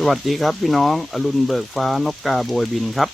สวัสดีครับพี่น้องอรุณเบิกฟ้านกกาโบยบินครับ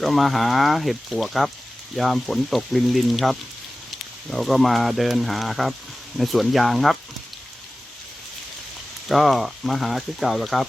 ก็มาหาเห็ดปัวครับ ยามฝนตกลินลินครับ เราก็มาเดินหาครับ ในสวนยางครับ ก็มาหาคือเก่าแล้วครับ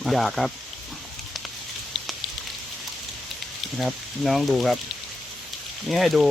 มาอยากครับนะครับน้องดูครับ นี่ให้ดู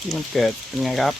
ที่มันเกิดเป็นไงครับ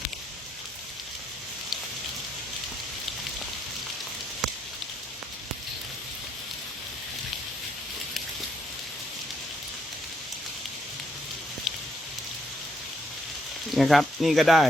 นี่ครับ นี่ก็ได้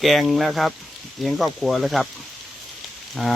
แกงแล้วครับเลี้ยงครอบครัวแล้วครับหา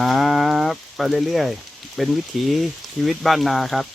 ไปเรื่อยๆ เป็นวิถีชีวิตบ้านนาครับ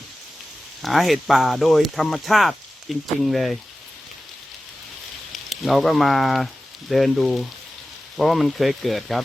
หาเห็ดป่าโดยธรรมชาติจริง ๆเลย เราก็มาเดินดู เพราะว่ามันเคยเกิดครับ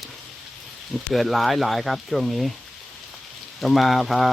มันเกิดหลายหลายๆครับช่วงนี้ ก็มาพา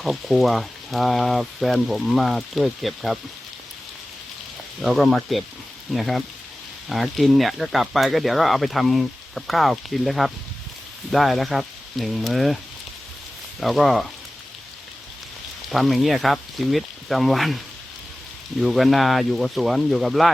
ครอบครัว พาแฟนผมมาช่วยเก็บครับ เราก็มาเก็บเนี่ยครับ หากินเนี่ยก็กลับไปก็เดี๋ยวก็เอาไปทำกับข้าวกินแล้วครับ ได้แล้วครับหนึ่งมื้อ เราก็ทำอย่างเงี้ครับ ชีวิตประจำวัน อยู่กับนาอยู่กับสวนอยู่กับไร่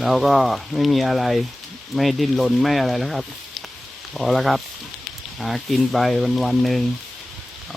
เราก็ไม่มีอะไรไม่ดิ้นรนไม่อะไรแล้วครับ พอแล้วครับ หากินไปวันวันหนึ่ง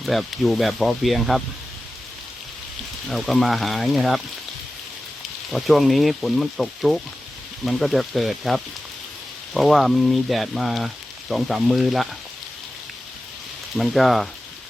แบบอยู่แบบพอเพียงครับ เราก็มาหาย่างเงี้ยครับ พอช่วงนี้ฝนมันตกชุก มันก็จะเกิดครับ เพราะว่ามันมีแดดมาสองสามมือละ มันก็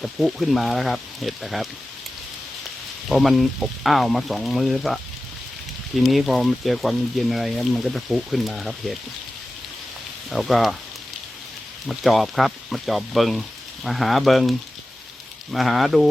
จะพุขึ้นมาแล้วครับ เห็ดนะครับ เพราะมันอบอ้าวมาสองมือละทีนี้พอมันเจอความเย็นอะไรครับมันก็จะพุขึ้นมาครับ เห็ดแล้วก็มาจอบครับ มาจอบเบิงมาหาเบิงมาหาดู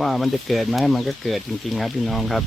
ว่ามันจะเกิดไหมมันก็เกิดจริง ๆ ครับพี่น้องครับ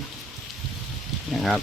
นะครับ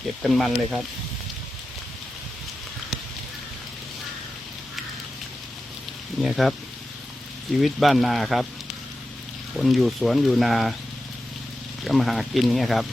เก็บกันมันเลยครับเนี่ยครับ ชีวิตบ้านนาครับ คนอยู่สวนอยู่นา ก็มาหากินเนี่ยครับ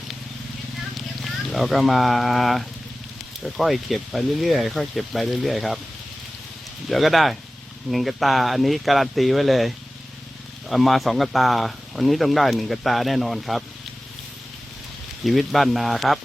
เราก็มาค่อยๆเก็บไปเรื่อยๆค่อยเก็บไปเรื่อยๆครับ เดี๋ยวก็ได้หนึ่งกระตาอันนี้การันตีไว้เลย มาสองกระตา วันนี้ต้องได้หนึ่งกระตาแน่นอนครับ ชีวิตบ้านนาครับ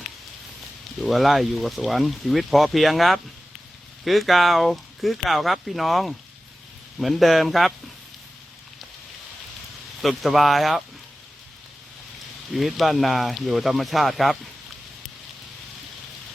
อยู่กับไร่อยู่กับสวนชีวิตพอเพียงครับ คือเก่าคือเก่าครับพี่น้อง เหมือนเดิมครับสุขสบายครับ ชีวิตบ้านนาอยู่ธรรมชาติครับ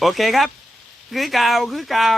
โอเคครับ คือเก่าคือเก่า